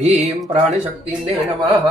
ह्रीं प्राणशक्तींदे नमः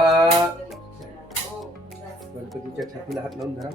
गणपतीच्या छातीला हात लावून धरा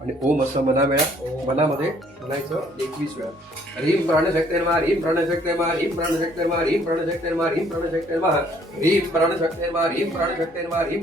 आणि ओम असं मना वेळा मनामध्ये म्हणायचं एकवीस वेळा ह्रीम प्राणशक्ती नमः ह्रीम प्राणशक्ती मा ह्रीम प्राणशक्ती मा ह्रीम प्राणशक्ती मा ह्रीम प्राणशक्ती मा ह्रीम प्राणशक्ती मा ह्रीम प्राणशक्ती मा ह्रीम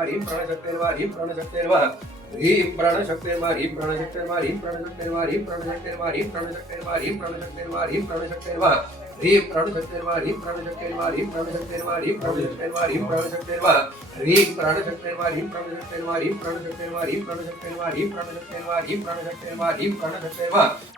प्राणशक्ती मा ह्रीम प्राणशक्ती मा ह्रीम प्राणशक्ती मा ह्रीम प्राणशक्ती मा ह्रीम प्राणशक्ती मा ह्रीम प्राणशक्ती मा ह्रीम प्राणशक्ती मा ह्रीम प्राणशक्ती मा ह्रीम प्राणशक्ती मा ह्रीम प्राणशक्ती मा प्राणशक्ती ह्रीं प्राणशक्ती नमः ह्रीं प्राणशक्ती नमः ह्रीं प्राणशक्ती नमः ह्रीं प्राणशक्ती नमः ह्रीं प्राणशक्ती नमः ह्रीं प्राणशक्ती नमः ह्रीं प्राणशक्ती नमः ह्रीं प्राणशक्ती ह्रीं प्राणशक्ती ह्रीं प्राणशक्ती ह्रीं प्राणशक्ती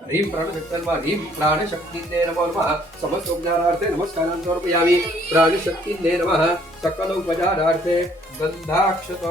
ह्रीं प्राणशक्ती ह्रीं प्राणशक्तीने नमो नमः समस्त उपचारार्थे नमस्कारान् समर्पयामि प्राणशक्तीने नमः सकल उपचारार्थे गन्धाक्षत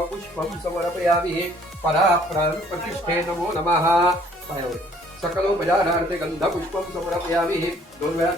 समर्पयामि परा प्राण नमो नमः पायावर सकलोपजानार्थे गन्धपुष्पं समर्पयामि। दोन वेळा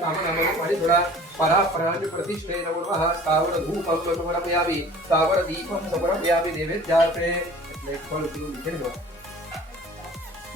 प्रतिष्ठे नमः समर्पयामि समर्पयामि।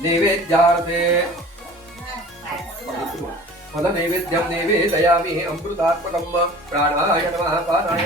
नैवेद्यार्थे। फल नैवेद्यं नैवेदयामि। अमृतात्मकं प्राणाय नमः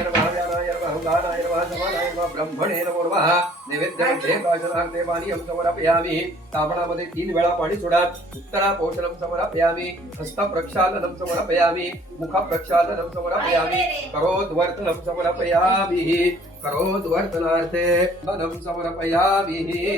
नमः व्यानाय नमः नमः समानाय ब्रह्मणे नमो नमः नैवेद्यामध्ये प्राशनार्थे पानीयं समर्पयामि. तापणामध्ये तीन वेळा पाणी सोडा उत्तरा पोषणं समर्पयामि. हस्त प्रक्षालनं समर्पयामि. मुख प्रक्षालनं समर्पयामि. करोद्वर्तनं समर्पयामि. करोद्वर्तनार्थे धनं समर्पयामि.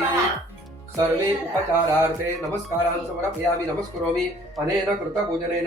सर्वे उपचारार्थे नमस्कारान् समर्पयामि. नमस्करोमि. अनेन कृतपूजनेन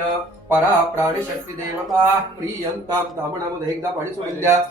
परा प्राणशक्ती देवता प्रियंतां तामणामध्ये एकदा पाणी सोडून द्या.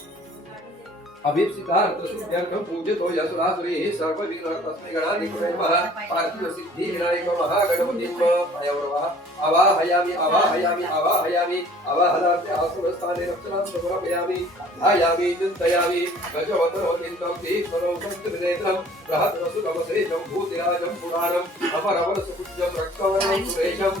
अभिप्सितार्थसिद्ध्यर्थं पूजितो यशुरासुरे सर्वविघ्नस्तस्मै गणाधिपतैर्मः पार्थिवसिद्धिविनायको महागणपतिं अयौरवः अवाहयामि अवाहयामि अवाहयामि अवाहदार्थे आसुरस्थाने रक्षणां समर्पयामि ध्यायामि चिन्तयामि गजवतरोदिन्दं देश्वरो सन्तुविनेत्रं बृहद्वसुतमसेजं भूतिराजं पुराणम् अमरवरसुकुञ्जं रक्तवर्णं सुरेशं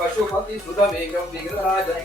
पशुपतिसुतमेकं विघ्नराजं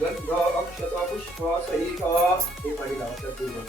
गंध अक्षत पुष्प सहित हे पाणी लावायचं पूर्ण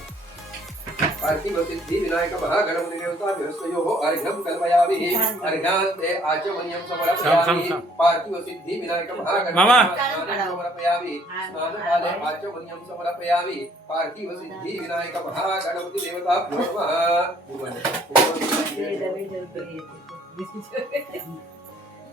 पार्थिव सिद्धी विनायक महागणपती देवता व्यस्तयो अर्घ्यं कल्पयामि अर्घ्यान्ते आचमनीयं समर्पयामि पार्थिव सिद्धी विनायक महागणपती समर्पयामि स्नानकाले आचमनीयं समर्पयामि पार्थिव सिद्धी विनायक महागणपती देवता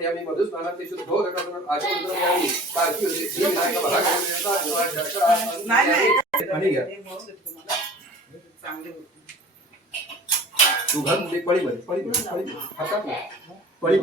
ते शुद्ध पळी पळी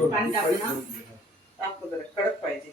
कडक पाहिजे.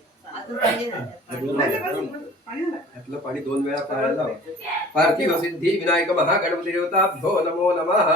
त्यातलं पाणी दोन वेळा पाहायला पार्थिव सिद्धी विनायक महागणपती देवता भो नमो नमः.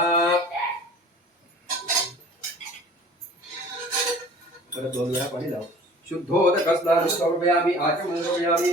परत दोन वेळा पाणी लाव. शुद्धोदक स्नान करूयामी आचमन करूयामी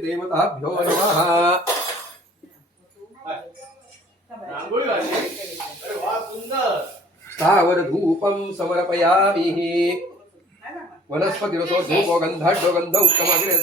देवताभ्यो नमः स्थावर धूपम समर्पयामि। वनस्पतिरसो धूपो गंधाढ्यो गंध उत्तम अग्रे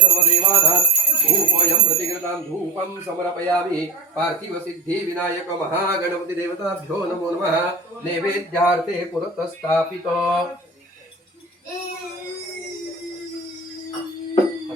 धूपोऽयं प्रतिकृतां धूपं समर्पयामि। पार्थिवसिद्धिविनायक महागणपतिदेवताभ्यो नमो नमः। नैवेद्यार्थे पुरतः स्थापितो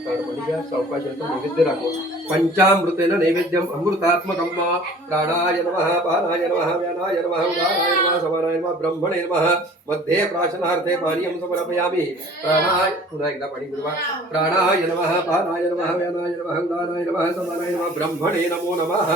आता ताडपणी घ्या सावकाश यांचं नैवेद्य दाखवा पंचामृतेन नैवेद्यम वा प्राणाय नमः पानाय नमः व्यानाय नमः उदानाय नमः समानाय नमः ब्रह्मणे नमः. मध्ये प्राशनार्थे पानीयं समर्पयामि. प्राणाय पुन्हा एकदा पाणी फिरवा प्राणाय नमः पानाय नमः व्यानाय नमः उदानाय नमः समानाय नमः ब्रह्मणे नमो नमः.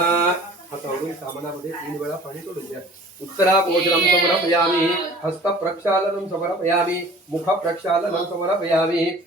हातावरून सामनामध्ये तीन वेळा पाणी सोडून द्या. उत्तरापोषणं समर्पयामि. हस्तप्रक्षालनं समर्पयामि. मुखप्रक्षालनं समर्पयामि.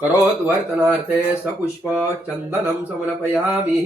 करोद्वर्तनार्थे सपुष्प चन्दनं समर्पयामि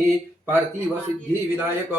पार्थिव सिद्धि विनायक।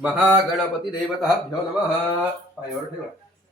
महागणपती देवताभ्यो नमः। पायावर ठेवा।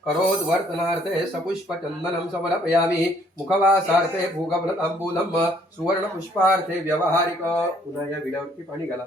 करोद्वर्तनार्थे सपुष्प चन्दनं समर्पयामि मुखवासार्थे भूगभ्रताम्बूलं सुवर्णपुष्पार्थे व्यवहारिक। पुन्हा या विड्यावरती पाणी घाला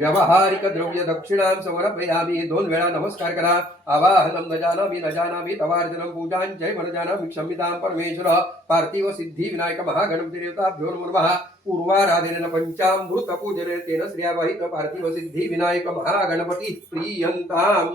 व्यावहारिक द्रव्य दक्षिणां समर्पयामि. दोन वेळा नमस्कार करा. आवाहनं न जानामि न जानामि तवार्जनं पूजां जय मन क्षम्यतां परमेश्वर. पार्थिव सिद्धी विनायक महागणपती देवताभ्यो नमो. नमः पूर्वाराधनेन पंचामृत पूजने तेन श्रियावहित पार्थिव सिद्धी विनायक महागणपती प्रियंताम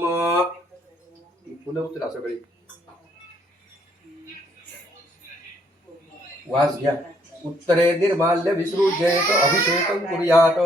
पुन्हा उचला सगळी वास घ्या. उत्तरे निर्माल्य विसृजेत अभिषेकं कुर्यात.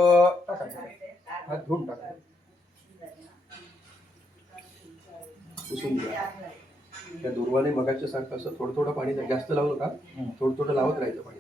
हात धुवून टाका पुसून घ्या. त्या दुर्वाने मगाच्या सारखं असं थोडं थोडं पाणी. जास्त लावू नका. थोडं थोडं लावत राहायचं पाणी.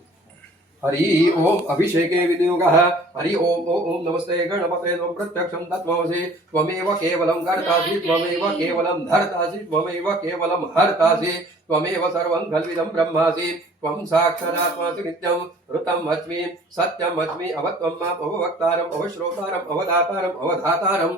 हरि ओम अभिषेके विनियोगः हरि ओम ओ ओम नमस्ते गणपते त्वं प्रत्यक्षं तत्त्वमसि. त्वमेव केवलं कर्तासि त्वमेव केवलं धर्तासि त्वमेव केवलं हर्तासि. त्वमेव सर्वं खल्विदं ब्रह्मासि। त्वं साक्षादात्मासि नित्यं ऋतम् अस्मि। सत्यम् अस्मि। अवत्वं माम् अववक्तारम्, अवश्रोतारम् अवधातारम्।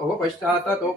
अवपश्चात्ततो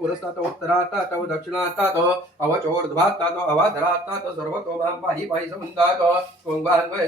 दक्षिणात्तात्, अवचोर्ध्वात्तात् सर्वतो माँ पाहि पाहि समुन्दात् त्वं वान्वय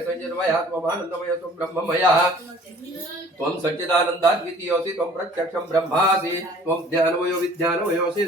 त्वं सच्चिदानन्दाद्वितीयोऽसि त्वं प्रत्यक्षं ब्रह्मासि। त्वं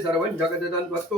सर्वं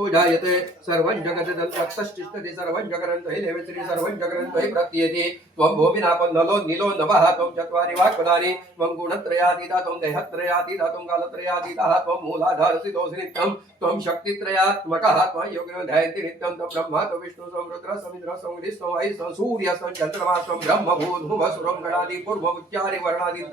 जायते। सर्वं जगदिदं त्वत्तश्चिष्टति सर्वं जगरन्तो हि देवश्री सर्वं जगरन्तो हि प्रत्येति त्वं भूमिनापन्नलो नीलो नभः त्वं चत्वारि वाक्पदानि त्वं गुणत्रयातीता त्वं देहत्रयातीता त्वं कालत्रयातीतः त्वं मूलाधारसितोऽसि नित्यं त्वं शक्तित्रयात्मकः त्वं योगिनो ध्यायन्ति नित्यं त्वं ब्रह्मा त्वं विष्णु त्वं रुद्र समिन्द्र त्वं त्वं वै त्वं सूर्य चन्द्रमा त्वं ब्रह्मभूधुमसुरं गणादि पूर्वमुच्चारि वर्णादि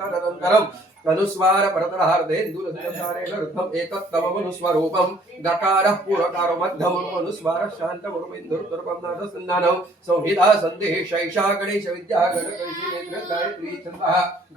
तदनन्तरं అనుస్వార పరతరహారదేందురస్వారేణుస్వరూపం గకార పూర్వకార మధ్యమనుస్వార శాంతమురుమిందుర్దుర్బంధసంధానం సంహితా సందేశైషా గణేశ విద్యా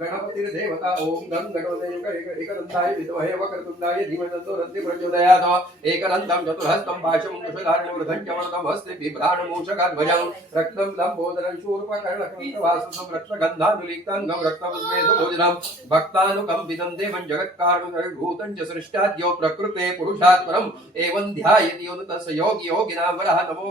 గణపతి గణపతిర్దేవత ఓం గం గణపతయేకదంతాయ విద్మహే వక్రతుండాయ ధీమనందో రంతి ప్రచోదయాత ఏకదంతం చతుర్హస్తం భాషం కుశధారణమృధంచమర్దం హస్తి బిభ్రాణమూషకాధ్వజం రక్తం లంబోదరం శూర్పకర్ణకృతవాసం రక్తగంధానులీక్తాంగం రక్తవస్మేధ భోజనం భక్తాన్ वरदं हस्ते बिभ्राणमूषकाध्वजं रक्तं लम्बोदरं देवं जगत्कारणभूतं च सृष्टाद्यो प्रकृते पुरुषात् परम् एवं ध्यायति यो न तस्य योगी योगिनां वरः नमो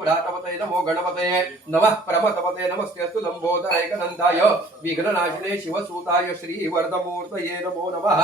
व्रातपते नमो गणपते। नमः प्रमतपते नमस्तेऽस्तु लम्बोदरैकनन्दाय विघ्ननाशिने शिवसूताय श्रीवरदमूर्तये नमो नमः।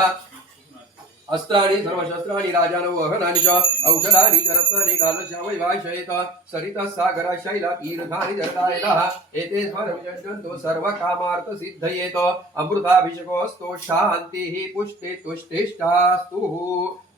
अस्त्राणि सर्वशस्त्राणि राजानवहनानि च औषधानि च रत्नानि कालश्यामैवाशयित सरितः सागरः शैल तीर्थानि जलदायनः एते स्वरविजन्तु सर्वकामार्थसिद्धयेत अमृताभिषेकोऽस्तु शान्तिः पुष्टे तुष्टिष्ठास्तु।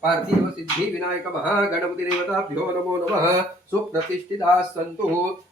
पार्थिव सिद्धि विनायक महागणपति देवताभ्यो नमो नमः सुप्रतिष्ठिताः सन्तु।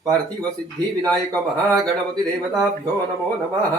पार्थिव सिद्धि विनायक महागणपति देवताभ्यो नमो नमः।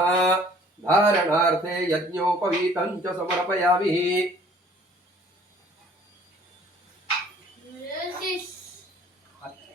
धारणार्थे यज्ञोपवीतं च समर्पयामि।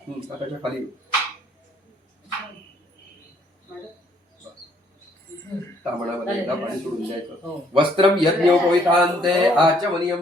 हम्म, हाताच्या खाली. पाणी सोडून द्यायचं.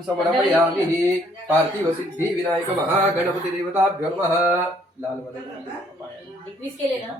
समर्पयामि पार्थिव सिद्धि विनायक महागणपति देवताभ्यो नमः लाल एकवीस केले ना?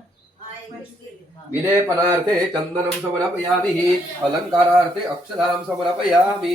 विलेपनार्थे चन्दनं समर्पयामि अलङ्कारार्थे अक्षरां समर्पयामि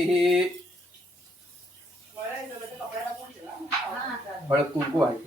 हळद कुंकू आहे.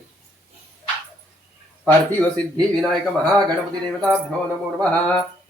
पार्थिव सिद्धि विनायक महागणपति देवताभ्यो नमो नमः।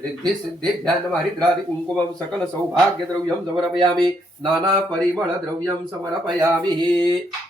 रिद्धि सिद्धिभ्यां नमः हरिद्रादि कुङ्कुमं सकल सौभाग्य द्रव्यं समर्पयामि। नाना परिमळ द्रव्यं समर्पयामि।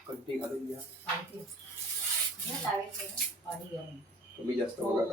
कंठी घालून घ्या. कमी जास्त बघा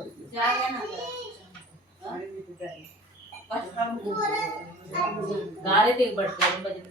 बट गरम पाहिजे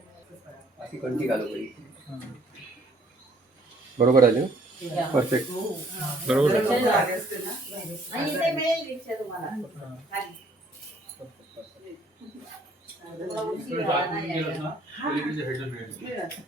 अशी कंठी घालू बरोबर आहे ना? परफेक्ट बरोबर.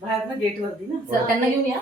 बाहेर ना गेट वरती ना. त्यांना घेऊन या.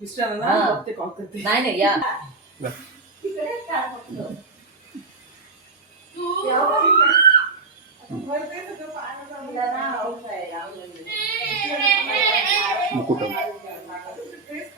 मिस्टरांना. बघते कॉल करते. नाही नाही या.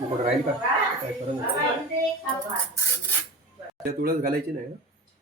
का फक्त? वरती सगळं पाण्याचा तिला ना हौस आहे, आवडलं. मुकुट मुकुट राहील का काय तुळस घालायची नाही?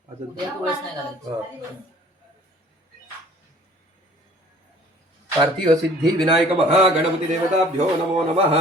अजून घालायची हा. पार्थिव सिद्धी विनायक महागणपती देवताभ्यो नमो नमः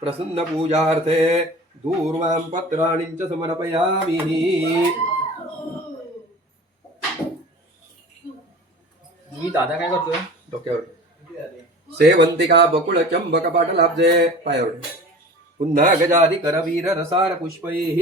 प्रसन्न पूजार्थे दूर्वां पत्राणि च समर्पयामि मी दादा काय करतोय डोक्यावर सेवंतिका बकुळ चंबक पाटलाब्जे पायावर पुन्हा गजादी करवीर रसार पुष्पैः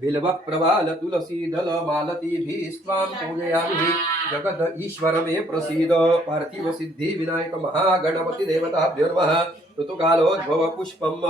बिल्व प्रवाल तुलसी दल मालतीभिः स्वां पूजयामि जगत ईश्वर मे प्रसीद। पार्थिव सिद्धि विनायक महागणपति देवताभ्यो नमः ऋतुकालोद्भव पुष्पम्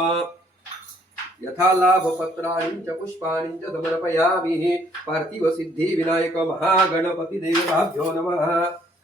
यथा लाभ पत्राणि च पुष्पाणि च समर्पयामि। पार्थिव सिद्धी विनायक महागणपति देवताभ्यो नमः।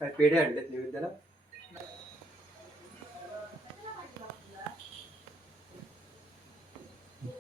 काय पेढे आणलेत नैवेद्याला घेतलेली नाही चांगली.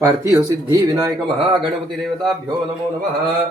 पार्थिव सिद्धी विनायक महागणपती देवताभ्यो नमो नमः.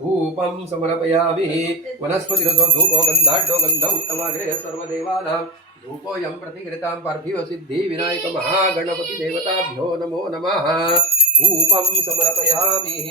धूपं समर्पयामि. वनस्पतिरतो धूपो गन्धाढ्यो गन्ध उत्तमाग्रे सर्वदेवानां. धूपोऽयं प्रतिकृतां पार्थिव सिद्धि विनायक महागणपति देवताभ्यो नमो नमः. धूपं समर्पयामि.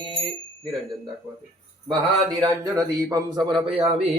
निरञ्जन दाखवते. महानिरञ्जन दीपं समर्पयामि।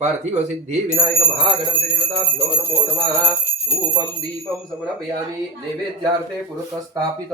पार्थिव सिद्धि विनायक महागणपति देवताभ्यो नमो नमः। धूपं, दीपं समर्पयामि। नैवेद्यार्थे पुरतस्थापित।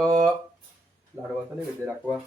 लाडवाचा नैवेद्य दाखवा।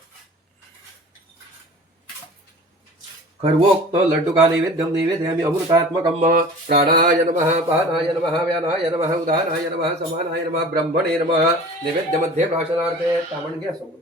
खर्वोक्त लड्डुका नैवेद्यं नैवेद्यामि। अमृतात्मकं प्राणाय नमः, पानाय नमः, व्यानाय नमः उदानाय नमः, समानाय नमः, ब्रह्मणे नमः। नैवेद्यमध्ये प्राशनार्थे तामण घ्या समोर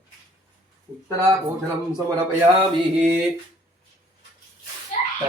उत्तराभूषणं समर्पयामि।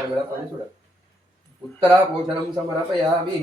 वेळा पाणी सोडा समर्पयामि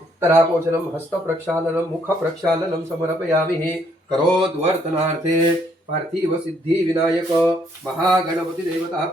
उत्तरापोषणं हस्तप्रक्षालनं मुखप्रक्षालनं समर्पयामि। करोद्वर्तनार्थे पार्थिव सिद्धि विनायक महागणपति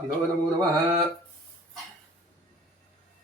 नमो नमः।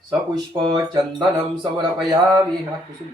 सपुष्प समर्पयामि हा कुसुम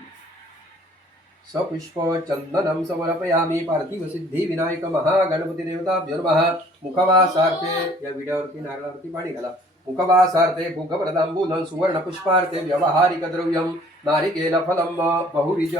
सपुष्प चन्दनं समर्पयामि पार्थिव सिद्धि विनायक महागणपति देवताभ्यो नमः। मुखवासार्थे या विड्यावरती नारळावरती पाणी घाला। मुखवासार्थे मुखप्रदाम्बूलं सुवर्णपुष्पार्थे व्यवहारिक द्रव्यम नारिकेल फलम बहुबीज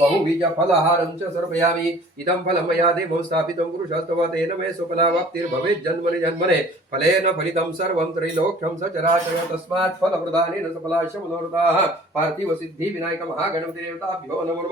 बहुबीज फलहारं च सर्वयामि इदं फलं मया देवो स्थापितं पुरुषस्तव तेन मे सुफलावाप्तिर्भवेत् जन्मनि जन्मने फलेन फलितं सर्वं त्रैलोक्यं सचराचर। तस्मात् फलप्रदानेन सफलाश्च मनोरथाः पार्थिवसिद्धि विनायक महागणपति देवताभ्यो नमो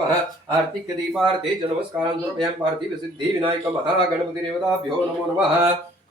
च नमस्कारं सर्वयं पार्थिवसिद्धि विनायक महागणपतिदेवताभ्यो नमो नमः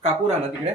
कापूर आणा तिकडे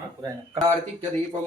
हा, पुरा आहे ना. कार्तिक दीपम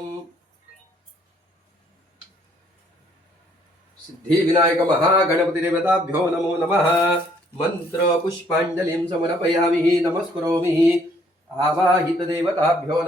सिद्धि विनायक महागणपति देवताभ्यो नमो नमः मंत्र पुष्पांजलिं समर्पयामि नमस्करोमि आवाहित देवताभ्यो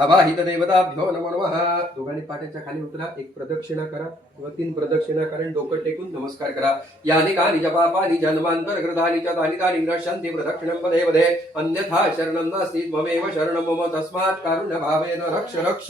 नमः देवताभ्यो नमो नमः. दोघांनी पाट्याच्या खाली उतरा. एक प्रदक्षिणा करा किंवा तीन प्रदक्षिणा करा डोकं टेकून नमस्कार करा. यानि कानि च पापानि जन्मान्तर्गतानि च तानि तानि नश्यन्ति प्रदक्षिणं पदे पदे अन्यथा शरणं नास्ति त्वमेव शरणं मम तस्मात् कारुण्यभावेन रक्ष रक्ष.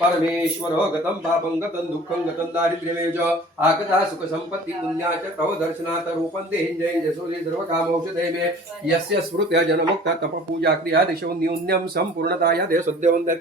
परमेश्वर गतं पापं गतं दुःखं गतं दारिद्र्यमेव च. आगता सुखसम्पत्ति पुण्या च तव दर्शनात् रूपं ते जय जसोदि सर्व कामौषधे मे. यस्य स्मृत्य जनमुक्ता तपपूजा क्रिया दिशो न्यून्यं सम्पूर्णताया दे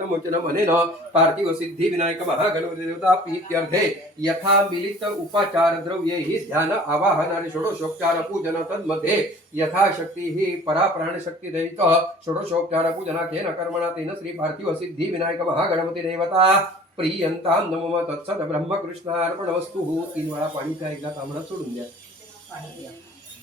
सद्यवन्तमोचनम् मनेन पार्थिव सिद्धि विनायक महागणपति देवता प्रीत्यर्थे यथा मिलित उपचार द्रव्यैः ध्यान आवाहनानि षोडशोपचार पूजन तन्मध्ये यथाशक्तिः परा प्राणशक्तिदयितः षोडशोपचार केन कर्मणा तेन श्री पार्थिव सिद्धि विनायक महागणपति देवता प्रियंतां नमो तत्सत ब्रह्मकृष्णार्पणवस्तु तीन वेळा पाणी का एकदा तांबडा सोडून द्या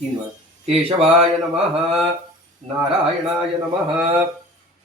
तीन वेळा केशवाय नमः। नारायणाय नमः।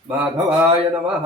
माधवाय नमः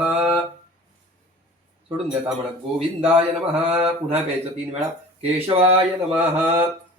सोडून द्या तांबडात गोविंदाय नमः पुन्हा प्यायचं तीन वेळा केशवाय नमः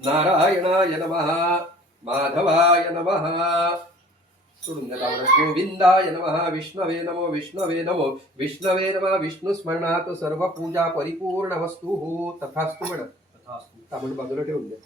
नारायणाय नमः माधवाय नमः सोडून द्या तावडं. गोविंदाय नमः विष्णवे नमो विष्णवे नमो विष्णवे नमः विष्णू स्मरणात सर्व पूजा परिपूर्ण वस्तू हो तथास्तु म्हणत तांबड बाजूला ठेवून द्या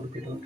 कापूर पेटवून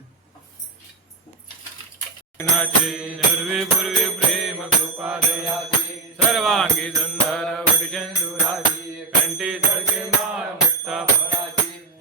पूर्वे प्रेम कृपादयाचे सर्वांगी सुंदर धडके माळ मुक्ता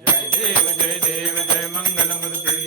जय देव जय देव जय मंगल मूर्ती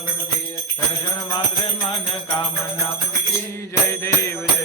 मूर्ती. दर्शन मात्र मन कामना पूर्ती जय देव जय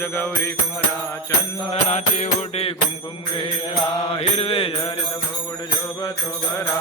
तुझ गौरी कुमरा चंदनाचे ओटे कुमकुम घेरा हिरवे जरित मुकुट शोभतो भरा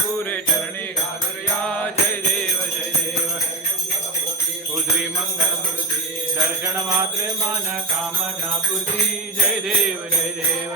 पुरे चरणी घालूया जय देव जय देव. श्री मंगल दर्शन मात्र मन कामना पूर्ती जय देव जय देव.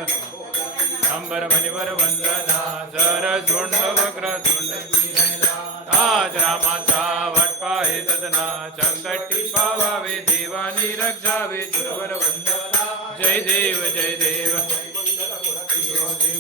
अंबर मणिवर वंदना सर झुंड वक्र झुंड आज रामाचा वट हे तदना संकटी पावावे देवानी रक्षावे सुरवर वंदना. जय देव जय देव.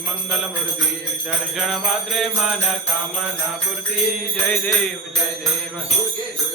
मंगल मूर्ती दर्शन मात्रे मन कामना पूर्ती. जय देव जय देव.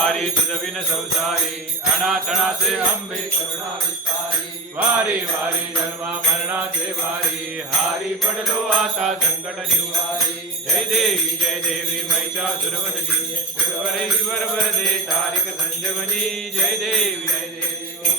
हरी तुझविन संसारी अनाथनाचे अंबे करुणा विस्तारी. वारी वारी जन्मा मरणाचे वारी. हारी पडलो आता संकट निवारी. जय देवी जय देवी मैच्या सुरवदनी. सुरवरेश्वर वरदे तारिक संजवनी. जय देवी जय देवी.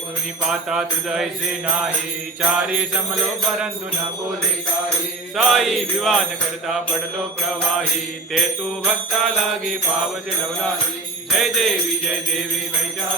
कोणी पाता तुझैसे नाही. चारी समलो परंतु न बोले काही. साई विवाद करता पडलो प्रवाही. ते तू भक्ता लागी पावज लवलाही. जय देवी जय देवी मैच्या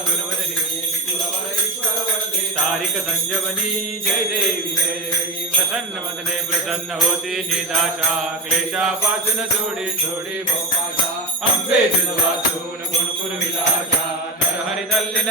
तारिक संजवनी जय देवी जय देवी। प्रसन्न वदने प्रसन्न होती निदाशा। क्लेशा पासून थोडी थोडी भोपाचा अंबे तुझ वाचून गुणपुर विलासा। तर हरी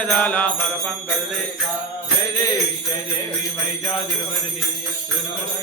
झाला मग पंकज जय देवी जय देवी मैजा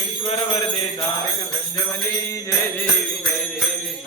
ईश्वर वरदे तारिक संजवनी जय देवी जय देवी।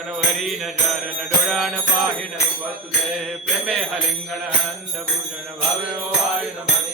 अंगणवरी न चरण डोळान पाहिन रूप तुझे प्रेमे हलिंगण आनंद भूषण भावे वाय नमः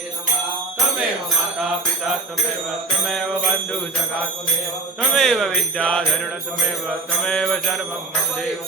त्वमेव माता पिता त्वमेव त्वमेव बन्धु सखा त्वमेव त्वमेव विद्याधरण त्वमेव त्वमेव सर्वं मम देव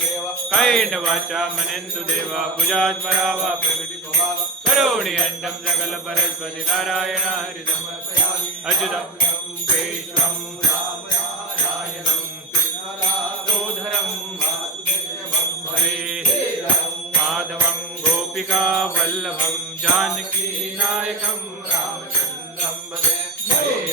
कैन वाचा मनेन्दु देवा भुजात्मरावा प्रगति करोणि अण्डं सकल परस्पति नारायण हरि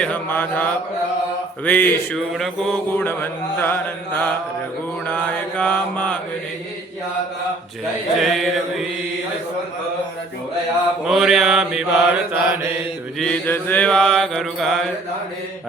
देह माझा विष्णु गो गुणवंतानंदा रघुनायका मागणे जय जय रघुवीर मोर्या मी भारताने तुझी सेवा करू काय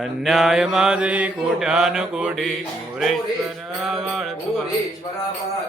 अन्याय माझे कोट्यान कोटी मोरेश्वर वाळ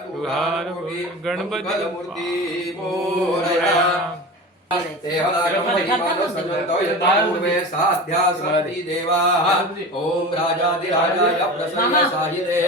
तुझा गणपती ओम राजाधिराजाय प्रसन्न साहिते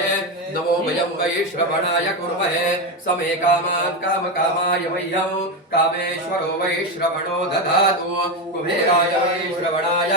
नमो वयं वै श्रवणाय कुर्महे समे कामान् काम कामाय मह्यं कामेश्वरो वै श्रवणो दधातु कुबेराय वै श्रवणाय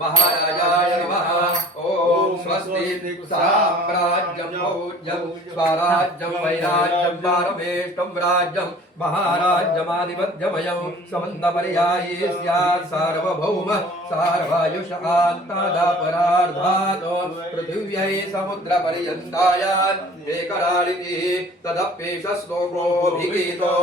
महाराजाय नमः ॐ स्वस्ति साम्राज्यं भौज्यं स्वराज्यं वैराज्यं पारमेष्टं राज्यं महाराज्यमाधिपत्यमयं समन्तपर्यायी स्यात् सार्वभौम सार्वायुषकान्तादापरार्धात् पृथिव्यै समुद्रपर्यन्तायात् एकराळिति तदप्येष श्लोकोऽभिगीतो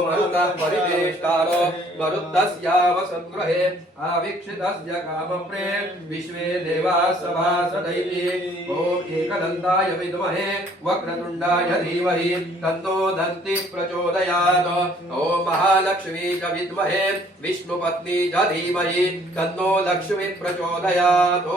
मरुतः परिवेष्टारो मरुत्तस्यावसङ्ग्रहे आवीक्षितस्य कामप्रे विश्वे देवाः सभासदैति ॐ एकदन्ताय विद्महे वक्रतुण्डाय धीमहि तन्नो दन्ति प्रचोदयात् ॐ महालक्ष्मी च विद्महे विष्णुपत्नी च धीमहि तन्नो लक्ष्मी प्रचोदयात्।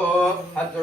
हात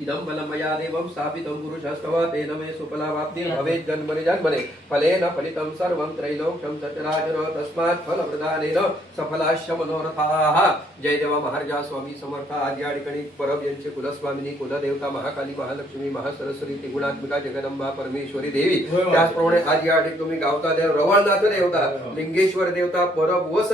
इदं बलं मया देवं स्थापितं पुरुषस्तव तेन मे सुफलावाप्तिः भवेत् जन्मनि जन्मने। फलेन फलितं सर्वं त्रैलोक्यं सचराचर तस्मात् फलप्रदानेन सफलाश्च मनोरथाः जय देवा महाराजा स्वामी समर्थ आज या ठिकाणी परब यांचे कुलस्वामिनी कुलदेवता महाकाली महालक्ष्मी महासरस्वती त्रिगुणात्मिका जगदंबा परमेश्वरी देवी। त्याचप्रमाणे आज या ठिकाणी तुम्ही गावता देव रवळनाथ देवता लिंगेश्वर देवता परब वस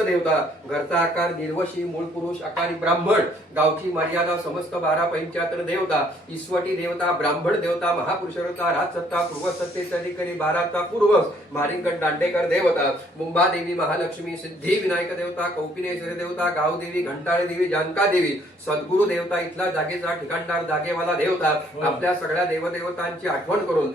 देवता घरचा आकार निर्वशी मूळ पुरुष आकारी ब्राह्मण गावची मर्यादा समस्त बारा पंचाहत्तर देवता ईश्वटी देवता ब्राह्मण देवता महापुरुषवता राजसत्ता पूर्वसत्तेचा अधिकारी बाराचा पूर्वस मारिंगण दांडेकर देवता मुंबा देवी महालक्ष्मी सिद्धी विनायक देवता कौपिनेश्वरी देवता गावदेवी घंटाळे देवी जानका देवी सद्गुरु देवता इथला जागेचा ठिकाणदार जागेवाला देवता आपल्या सगळ्या देवदेवतांची आठवण करून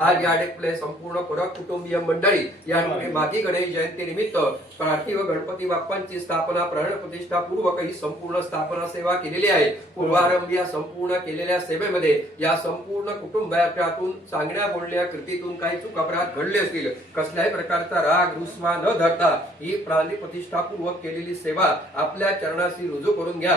आज या ठिकाणी संपूर्ण पुरक कुटुंबीय मंडळी या ठिकाणी मागी गणेश जयंती निमित्त पार्थिव गणपती बाप्पांची स्थापना प्राण प्रतिष्ठा पूर्वक ही संपूर्ण स्थापना सेवा केलेली आहे. पूर्वारंभ या संपूर्ण केलेल्या सभेमध्ये या संपूर्ण कुटुंबाच्यातून सांगण्या बोलण्या कृतीतून काही चूक अपराध घडले असतील. कसल्याही प्रकारचा राग रुसवा न धरता ही प्राणी प्रतिष्ठा पूर्वक केलेली सेवा आपल्या चरणाशी रुजू करून घ्या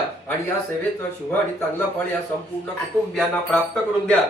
आणि या सेवेचं शुभ आणि चांगलं फळ या संपूर्ण कुटुंबियांना प्राप्त करून द्या.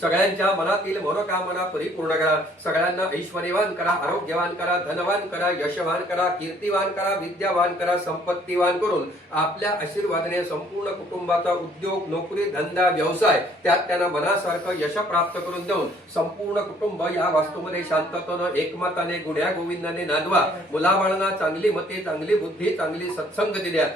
सगळ्यांच्या मनातील मनोकामना परिपूर्ण करा. सगळ्यांना ऐश्वर्यवान करा आरोग्यवान करा धनवान करा यशवान करा कीर्तिवान करा विद्यावान करा संपत्तीवान करून आपल्या आशीर्वादाने संपूर्ण कुटुंबाचा उद्योग नोकरी धंदा व्यवसाय त्यात त्यांना मनासारखं यश प्राप्त करून देऊन संपूर्ण कुटुंब या वास्तूमध्ये शांततेनं एकमताने गुण्या गोविंदाने नांदवा. मुलाबाळांना चांगली मते चांगली बुद्धी चांगली सत्संगती द्या.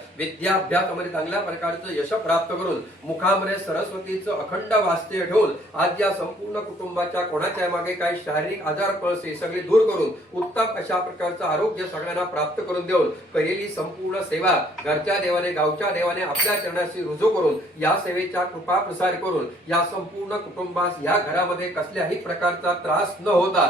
विद्याभ्यासामध्ये चांगल्या प्रकारचं यश प्राप्त करून मुखामध्ये सरस्वतीचं अखंड वास्तव्य ठेवून आज या संपूर्ण कुटुंबाच्या कोणाच्या मागे काही शारीरिक आजार पळसे सगळे दूर करून उत्तम अशा प्रकारचं आरोग्य सगळ्यांना प्राप्त करून देऊन केलेली संपूर्ण सेवा. घरच्या देवाने गावच्या देवाने आपल्या चरणाशी रुजू करून या सेवेच्या कृपा प्रसार करून या संपूर्ण कुटुंबास या घरामध्ये कसल्याही प्रकारचा त्रास न होता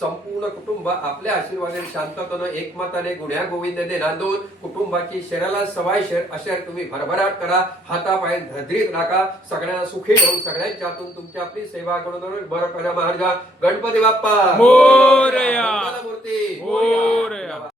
संपूर्ण कुटुंब आपल्या आशीर्वादाने शांततेनं एकमताने गुण्या गोविंदने नांदून कुटुंबाची शरीराला सवाय शेर अशा तुम्ही भरभराट करा. हातापाय धद्रीत राखा. सगळ्यांना सुखी ठेवून सगळ्यांच्या हातून तुमची आपली सेवा करून बरं करा महाराजा गणपती बाप्पा मोरया. मोरया.